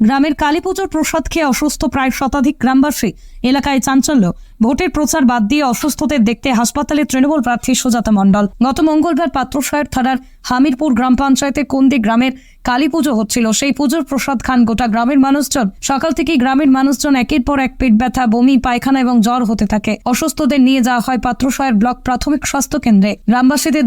গ্রামের কালীপুজোর প্রসাদ খেয়ে অসুস্থ প্রায় শতাধিক গ্রামবাসী এলাকায় চাঞ্চল্য। ভোটের প্রচার বাদ দিয়ে অসুস্থদের দেখতে হাসপাতালে তৃণমূল প্রার্থী সুজাতা মণ্ডল। গত মঙ্গলবার পাত্রসাহের থানার হামিরপুর গ্রাম পঞ্চায়েতের কন্দি গ্রামের কালী পুজো হচ্ছিল। সেই পুজোর প্রসাদ খান গোটা গ্রামের মানুষজন। সকাল থেকেই গ্রামের মানুষজন একের পর এক পেট ব্যথা, বমি, পায়খানা এবং জ্বর হতে থাকে। অসুস্থদের নিয়ে যাওয়া হয় পাত্রসাহের ব্লক প্রাথমিক স্বাস্থ্য কেন্দ্রে। গ্রামবাসীদের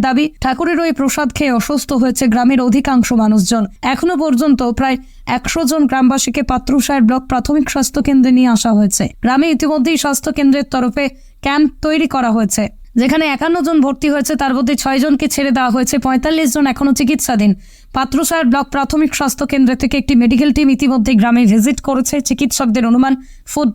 দাবি, ঠাকুরের ওই প্রসাদ খেয়ে অসুস্থ হয়েছে গ্রামের অধিকাংশ মানুষজন। এখনও পর্যন্ত প্রায় একশো জন গ্রামবাসীকে পাত্রসাহের ব্লক প্রাথমিক স্বাস্থ্য কেন্দ্রে নিয়ে আসা হয়েছে। গ্রামে ইতিমধ্যেই স্বাস্থ্য কেন্দ্রের তরফে ক্যাম্প তৈরি করা হয়েছে, যেখানে একান্ন জন ভর্তি হয়েছে। তার মধ্যে ছয় জনকে ছেড়ে দেওয়া হয়েছে। পঁয়তাল্লিশ জন এখনও চিকিৎসাধীন। পাত্রসার ব্লক প্রাথমিক স্বাস্থ্য কেন্দ্র থেকে একটি মেডিকেল টিম ইতিমধ্যে গ্রামে ভিজিট করেছে। চিকিৎসকদের অনুমান, ফুড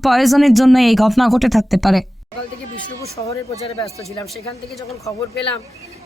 পয়জনের জন্য এই ঘটনা ঘটে থাকতে পারে। সকাল থেকে বিষ্ণুপুর শহরের প্রচারে ব্যস্ত ছিলাম। সেখান থেকে যখন খবর পেলাম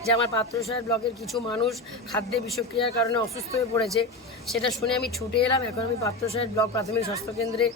যে আমার পাত্রসাহের ব্লকের কিছু মানুষ খাদ্যে বিষক্রিয়ার কারণে অসুস্থ হয়ে পড়েছে, সেটা শুনে আমি ছুটে এলাম। এখন আমি পাত্রসাহের ব্লক প্রাথমিক স্বাস্থ্যকেন্দ্রে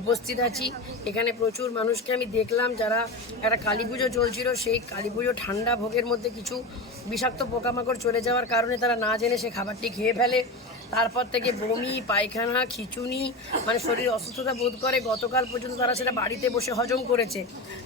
উপস্থিত আছি। এখানে প্রচুর মানুষকে আমি দেখলাম যারা একটা কালী পুজো চলছিল। সেই কালী পুজো ঠান্ডা ভোগের মধ্যে কিছু বিষাক্ত পোকামাকড় চলে যাওয়ার কারণে তারা না জেনে সে খাবারটি খেয়ে ফেলে। তারপর থেকে বমি, পায়খানা, খিচুনি মানে শরীর অসুস্থতা বোধ করে, গতকাল পর্যন্ত তারা সেটা বাড়িতে বসে হজম করেছে।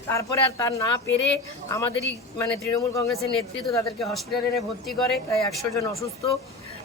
তারপরে আর তার না পেরে আমাদেরই মানে তৃণমূল কংগ্রেসের নেতৃত্ব তাদেরকে হসপিটালে এনে ভর্তি করে, প্রায় একশো জন অসুস্থ।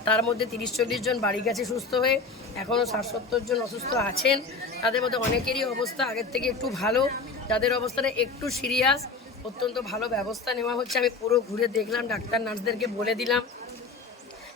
তার মধ্যে তিরিশ চল্লিশ জন বাড়ি গেছে সুস্থ হয়ে এখনও ষাট সত্তর জন অসুস্থ আছেন। তাদের মধ্যে অনেকেরই অবস্থা আগের থেকে একটু ভালো। যাদের অবস্থাটা একটু সিরিয়াস অত্যন্ত ভালো ব্যবস্থা নেওয়া হচ্ছে। আমি পুরো ঘুরে দেখলাম, ডাক্তার, নার্সদেরকে বলে দিলাম।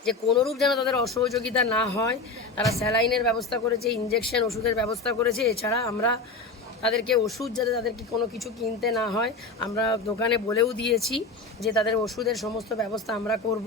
যে কোনোরূপ যেন তাদের অসহযোগিতা না হয়, তারা স্যালাইনের ব্যবস্থা করেছে ইঞ্জেকশন ওষুধের ব্যবস্থা করেছে। এছাড়া আমরা তাদেরকে ওষুধ যাতে তাদেরকে কোনো কিছু কিনতে না হয় আমরা দোকানে বলেও দিয়েছি যে তাদের ওষুধের সমস্ত ব্যবস্থা আমরা করব।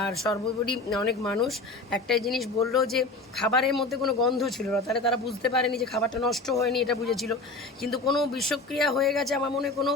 আর সর্বোপরি অনেক মানুষ একটাই জিনিস বলল যে খাবারের মধ্যে কোনো গন্ধ ছিল না তাহলে তারা বুঝতে পারেনি যে খাবারটা নষ্ট হয়নি এটা বুঝেছিল। কিন্তু কোনো বিষক্রিয়া হয়ে গেছে আমার মনে কোনো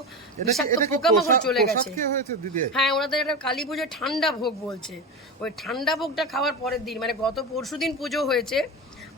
বিষাক্ত পোকামাকড় চলে গেছে। হ্যাঁ ওনাদের একটা কালী পুজো ঠান্ডা ভোগ বলছে। ওই ঠান্ডা ভোগটা খাওয়ার পরের দিন মানে গত পরশু দিন পুজো হয়েছে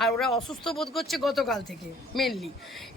আর ওরা অসুস্থ বোধ করছে গতকাল থেকে মেনলি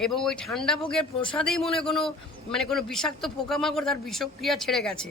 এবং ওই ঠান্ডা ভোগের প্রসাদেই মনে কোনো মানে কোনো বিষাক্ত পোকামাকড় তার বিষক্রিয়া ছেড়ে গেছে।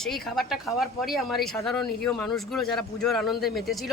সেই খাবারটা খাওয়ার পরই আমার এই সাধারণ নিরীহ মানুষগুলো যারা পুজোর আনন্দে মেতেছিল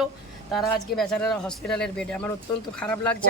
তারা আজকে বেচারারা হসপিটালের বেডে আমার অত্যন্ত খারাপ লাগছে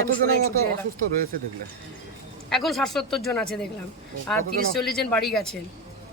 এখন ষাট সত্তর জন আছে দেখলাম। আর তিরিশ চল্লিশ জন বাড়ি গেছেন।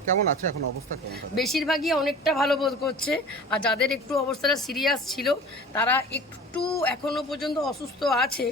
কেমন আছে এখন অবস্থা কেমন? বেশিরভাগই অনেকটা ভালো বোধ করছে। আর যাদের একটু অবস্থাটা সিরিয়াস ছিল, তারা একটু এখনও পর্যন্ত অসুস্থ আছে।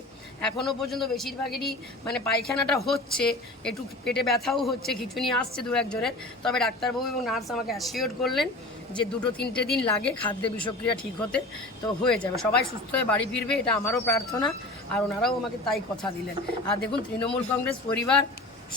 এখনও পর্যন্ত বেশিরভাগেরই মানে পায়খানাটা হচ্ছে, একটু পেটে ব্যথাও হচ্ছে খিচুনি আসছে দু একজনের। তবে ডাক্তারবাবু এবং নার্স আমাকে অ্যাসিওর করলেন যে দুটো তিনটে দিন লাগে খাদ্যে বিষক্রিয়া ঠিক হতে। তো হয়ে যাবে। সবাই সুস্থ হয়ে বাড়ি ফিরবে, এটা আমারও প্রার্থনা। আর ওনারাও আমাকে তাই কথা দিলেন। আর দেখুন, তৃণমূল কংগ্রেস পরিবার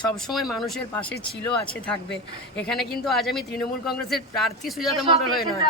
সবসময় মানুষের পাশে ছিল আছে থাকবে। এখানে কিন্তু আজ আমি তৃণমূল কংগ্রেসের প্রার্থী সুজাতা মণ্ডল হয়ে নয়।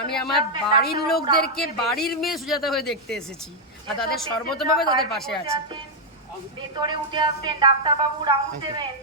আমি আমার বাড়ির লোকদেরকে বাড়ির মেয়ে সুজাতা হয়ে দেখতে এসেছি আর তাদের সর্বতভাবে তাদের পাশে আছে। ভেতরে উঠে আসবেন ডাক্তারবাবু রাউন্ড দেবেন।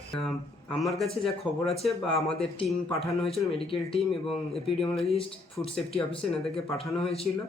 আমার কাছে যা খবর আছে বা আমাদের টিম পাঠানো হয়েছিল মেডিকেল টিম এবং এপিডিওমোলজিস্ট ফুড সেফটি অফিসার এনাদেরকে পাঠানো হয়েছিল।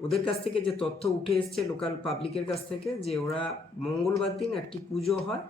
ওদের কাছ থেকে যে তথ্য উঠে এসছে লোকাল পাবলিকের কাছ থেকে যে ওরা মঙ্গলবার দিন একটি পুজো হয়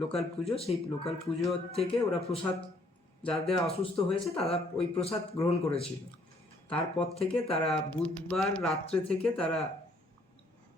লোকাল পুজো, সেই লোকাল পুজো থেকে ওরা প্রসাদ, যাদের অসুস্থ হয়েছে তারা ওই প্রসাদ গ্রহণ করেছিল। তারপর থেকে তারা বুধবার রাত্রে থেকে তারা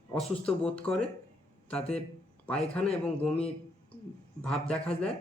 অসুস্থ বোধ করে, তাতে পায়খানা এবং বমি ভাব দেখা দেয়।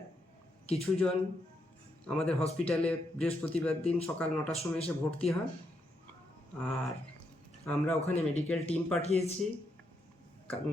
কিছুজন আমাদের হসপিটালে বৃহস্পতিবার দিন সকাল নটার সময় এসে ভর্তি হয় আর আমরা ওখানে মেডিকেল টিম পাঠিয়েছি।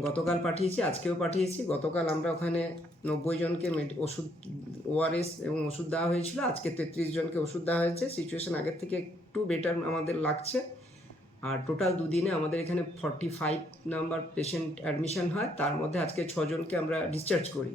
গতকাল পাঠিয়েছি, আজকেও পাঠিয়েছি। গতকাল আমরা ওখানে নব্বই জনকে ওষুধ ওআরএস এবং ওষুধ দেওয়া হয়েছিল। আজকে তেত্রিশ জনকে ওষুধ দেওয়া হয়েছে। সিচুয়েশান আগের থেকে একটু বেটার আমাদের লাগছে। আর টোটাল দুদিনে আমাদের এখানে forty five number patient admission হয়। তার মধ্যে আজকে ছজনকে আমরা ডিসচার্জ করি।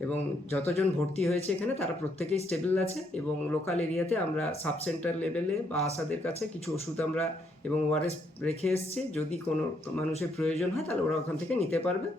এবং যতজন ভর্তি হয়েছে এখানে, তারা প্রত্যেকেই স্টেবল আছে এবং লোকাল এরিয়াতে আমরা সাব সেন্টার লেভেলে বা আশাদের কাছে কিছু ওষুধ আমরা এবং ওআরএস রেখে এসেছি। যদি কোনো মানুষের প্রয়োজন হয়, তাহলে ওরা ওখান থেকে নিতে পারবে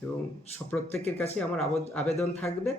এবং সব প্রত্যেকের কাছে আমার আবদ- আবেদন থাকবে।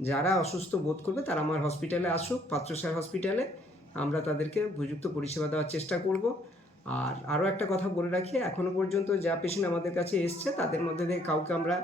যারা অসুস্থ বোধ করবে, তারা আমার হসপিটালে আসুক, পাত্রসার হসপিটালে আমরা তাদেরকে উপযুক্ত পরিষেবা দেওয়ার চেষ্টা করব। আর আরও একটা কথা বলে রাখি এখনও পর্যন্ত যা পেশেন্ট আমাদের কাছে এসছে তাদের মধ্যে থেকে কাউকে আমরা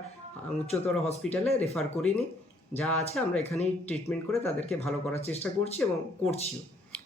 উচ্চতর হসপিটালে রেফার করিনি। যা আছে আমরা এখানেই ট্রিটমেন্ট করে তাদেরকে ভালো করার চেষ্টা করছি এবং করছিও।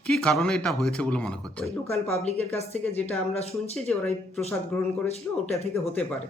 কি কারণে এটা হয়েছে বলে মনে করছে লোকাল পাবলিকের কাছ থেকে যেটা আমরা শুনছি যে ওরাই প্রসাদ গ্রহণ করেছিল ওটা থেকে হতে পারে।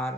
আর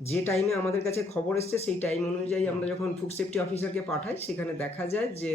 যে টাইমে আমাদের কাছে খবর এসছে সেই টাইম অনুযায়ী আমরা যখন ফুড সেফটি অফিসারকে পাঠাই সেখানে দেখা যায় যে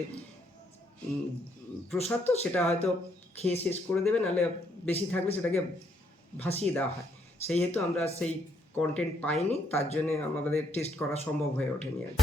প্রসাদ তো সেটা হয়তো খেয়ে শেষ করে দেবে, নাহলে বেশি থাকলে সেটাকে ভাসিয়ে দেওয়া হয় সেই হেতু আমরা সেই কন্টেন্ট পাইনি, তার জন্যে আমাদের টেস্ট করা সম্ভব হয়ে ওঠেনি আর।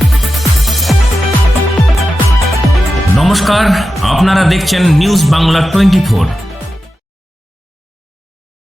নমস্কার, আপনারা দেখছেন নিউজ বাংলা টোয়েন্টি ফোর